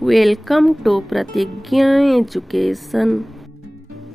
Welcome to Pratignya Education.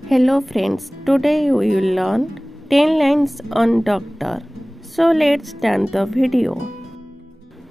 Hello friends, today we will learn 10 lines on doctor. So let's start the video.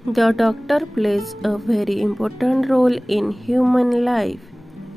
The doctor plays a very important role in human life.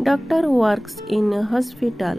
Doctor works in a hospital.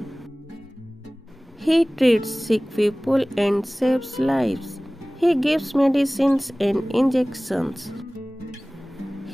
He treats sick people and saves lives. He gives medicines and injections.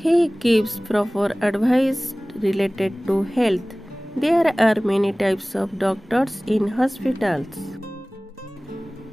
He gives proper advice related to health. There are many types of doctors in hospitals.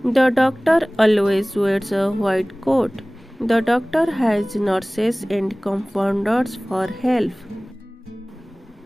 The doctor always wears a white coat. The doctor has nurses and compounders for help.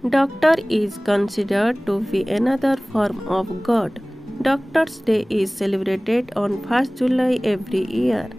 Doctor is considered to be another form of God. Doctor's Day is celebrated on 1st July every year.